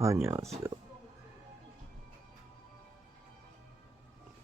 안녕하세요.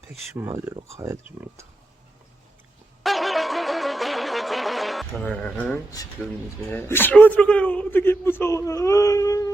백신 맞으러 가야 됩니다. 저는 지금 이제 백신 맞으러 가요. 어떻게 무서워.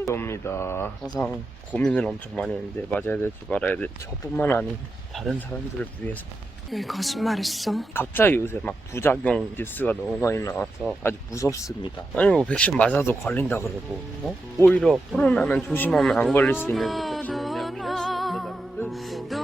옵니다. 항상 고민을 엄청 많이 했는데 맞아야 될지 말아야 될지 저뿐만 아닌 다른 사람들을 위해서 왜 거짓말했어? 갑자기 요새 막 부작용 뉴스가 너무 많이 나와서 아주 무섭습니다. 아니 뭐 백신 맞아도 걸린다 그러고 어? 오히려 코로나는 조심하면 안 걸릴 수 있는데 백신은 내가 피할 수 없다.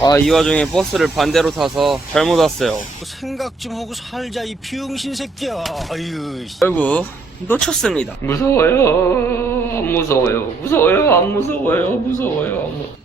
아이 와중에 버스를 반대로 타서 잘못 왔어요. 생각 좀 하고 살자 이 비용신 새끼야. 아유. 씨. 아이고 놓쳤습니다. 무서워요. 안 무서워요. 무서워요. 안 무서워요. 무서워요. 안 무...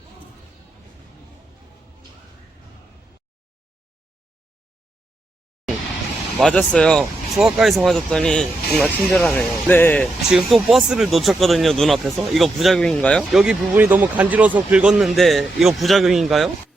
맞았어요. 수학과에서 맞았더니 존나 친절하네요. 네, 지금 또 버스를 놓쳤거든요, 눈앞에서. 이거 부작용인가요? 여기 부분이 너무 간지러워서 긁었는데, 이거 부작용인가요?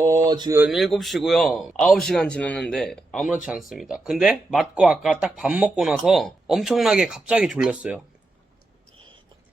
어, 지금 7시고요. 9시간 지났는데 아무렇지 않습니다. 근데 맞고 아까 딱 밥 먹고 나서 엄청나게 갑자기 졸렸어요.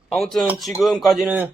아무튼 지금까지는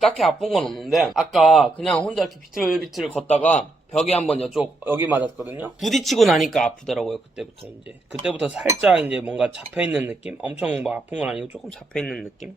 딱히 아픈 건 없는데 아까 그냥 혼자 이렇게 비틀비틀 걷다가 벽에 한번 이쪽 여기 맞았거든요. 부딪히고 나니까 아프더라고요. 그때부터 이제 그때부터 살짝 이제 뭔가 잡혀 있는 느낌. 엄청 뭐 아픈 건 아니고 조금 잡혀 있는 느낌.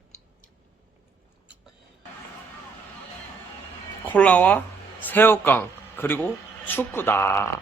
콜라와 새우깡 그리고 축구다.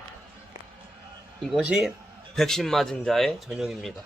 이것이 백신 맞은 자의 저녁입니다.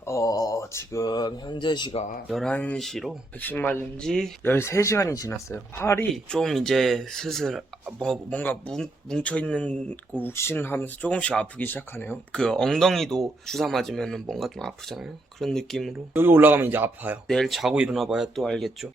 어, 지금 현재 시각 11시로 백신 맞은 지 13시간이 지났어요. 팔이 좀 이제 슬슬 뭐 뭔가 뭉, 뭉쳐있는 거 욱신하면서 조금씩 아프기 시작하네요. 그 엉덩이도 주사 맞으면 뭔가 좀 아프잖아요. 그런 느낌으로. 여기 올라가면 이제 아파요. 내일 자고 일어나 봐야 또 알겠죠?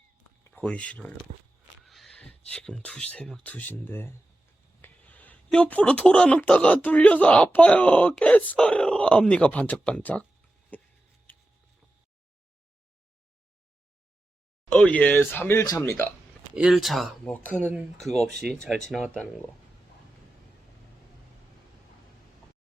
보이시나요? 지금 2시, 새벽 2시인데 옆으로 돌아눕다가 눌려서 아파요. 깼어요. 앞니가 반짝반짝. 어, 예, 3일차입니다. 1차, 뭐, 큰 그거 없이 잘 지나갔다는 거.